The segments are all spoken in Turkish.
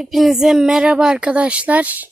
Hepinize merhaba arkadaşlar.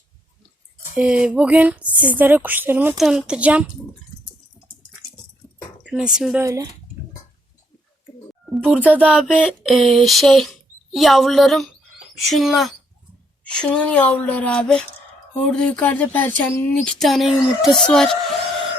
Ee, bugün sizlere kuşlarımı tanıtacağım. Kümesim böyle. Burada da abi e, şey yavrularım şunla şunun yavruları abi. Orada yukarıda perçeminin iki tane yumurtası var.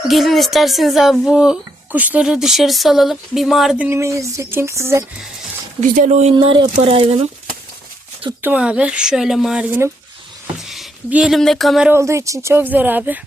Gelin isterseniz abi bu kuşları dışarı salalım. Bir mardinimi izleteyim size. Güzel oyunlar yapar hayvanım. Tuttum abi. Şöyle mardinim. Bir elimde kamera olduğu için çok zor abi.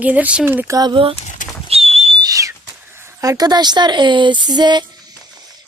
Gelir şimdi abi. Arkadaşlar e, size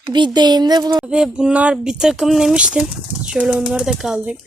bir deyimde bulun ve bunlar bir takım demiştim. Şöyle onları da kaldırayım.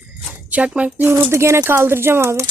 Çakmaklı yoruldu gene kaldıracağım abi.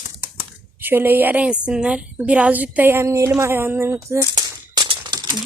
Şöyle yere insinler. Birazcık da yemleyelim hayvanlarımızı.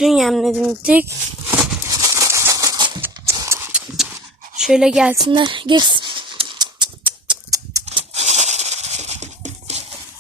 Dün yemledim tek. Şöyle gelsinler. Girsin.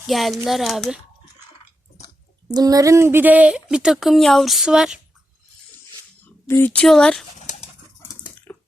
Geldiler abi. Bunların bir de bir takım yavrusu var. Büyütüyorlar.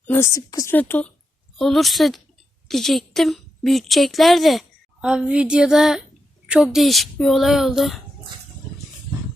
Nasip kısmet ol- olursa diyecektim. Büyütecekler de. Abi videoda çok değişik bir olay oldu.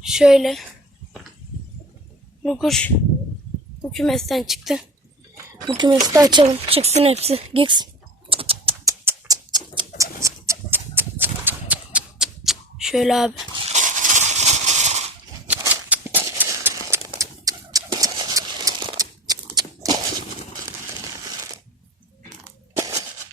Şöyle. Bu kuş bu kümesten çıktı. Bu kümesi de açalım. Çıksın hepsi. Gix. Şöyle abi.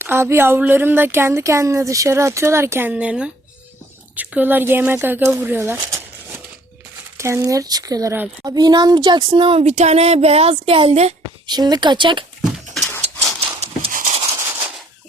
Abi yavrularım da kendi kendine dışarı atıyorlar kendilerini. Çıkıyorlar yemek aga vuruyorlar. Kendileri çıkıyorlar abi. Abi inanmayacaksın ama bir tane beyaz geldi. Şimdi kaçak.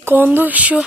Kondu şu.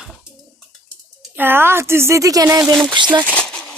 Ya düzledi gene benim kuşlar.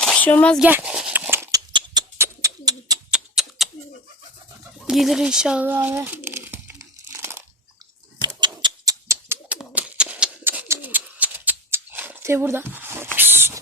Bir şey olmaz gel. Gelir inşallah abi. İşte burada. Pişt.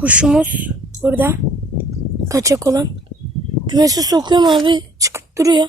Kuşumuz burada. Kaçak olan. Kümesi sokuyorum abi. Çıkıp duruyor.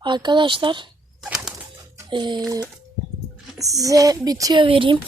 Arkadaşlar. eee, size bir tüyo vereyim.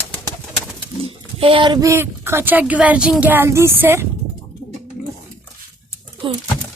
Eğer bir kaçak güvercin geldiyse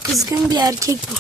kızgın bir erkek bu.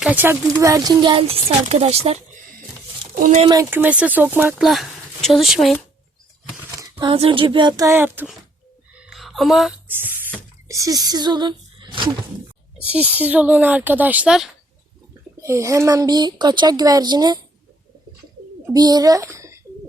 Kaçak bir güvercin geldiyse arkadaşlar onu hemen kümese sokmakla çalışmayın. Az önce bir hata yaptım. Ama siz siz olun. Siz siz olun arkadaşlar. Ee, hemen bir kaçak güvercini bir yere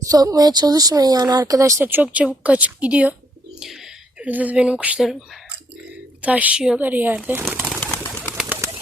sokmaya çalışmayın yani arkadaşlar çok çabuk kaçıp gidiyor. Şurada da benim kuşlarım taş yiyorlar yerde.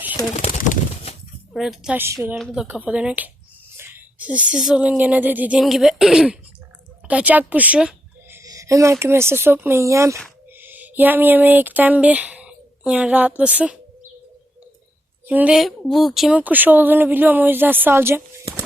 Şöyle. Burada taş yiyorlar. Bu da kafa dönük. Siz siz olun gene de dediğim gibi kaçak kuşu hemen kümese sokmayın. Yem, yem yemekten bir yani rahatlasın. Şimdi bu kimin kuşu olduğunu biliyorum o yüzden salacağım.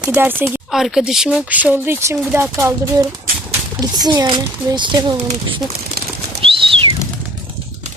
Giderse git. Arkadaşımın kuşu olduğu için bir daha kaldırıyorum. Gitsin yani. Ben istemiyorum onun kuşunu.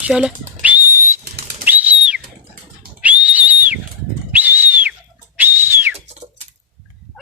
Şöyle.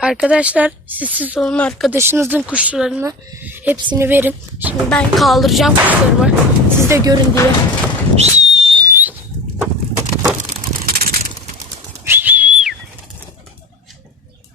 Arkadaşlar siz siz olun arkadaşınızın kuşlarını hepsini verin. Şimdi ben kaldıracağım kuşlarımı. Siz de görün diye.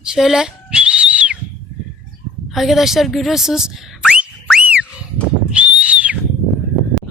Şöyle. Arkadaşlar görüyorsunuz.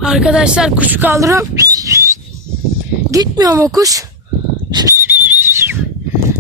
Arkadaşlar kuşu kaldırıyorum. Gitmiyor mu kuş?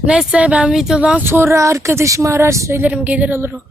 Neyse ben videodan sonra arkadaşımı arar söylerim gelir alır o.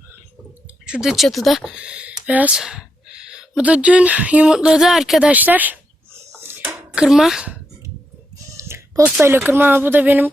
Şurada çatıda biraz. Bu da dün yumurtladı arkadaşlar. Kırma. Postayla kırma. Bu da benim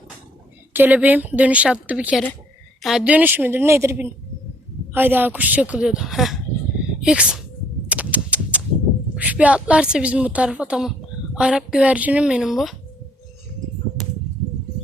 kelebeğim. Dönüş attı bir kere. Ya dönüş müdür nedir bilmiyorum. Haydi abi kuş çakılıyordu. Heh. Kuş bir atlarsa bizim bu tarafa tamam. Arap güvercinim benim bu.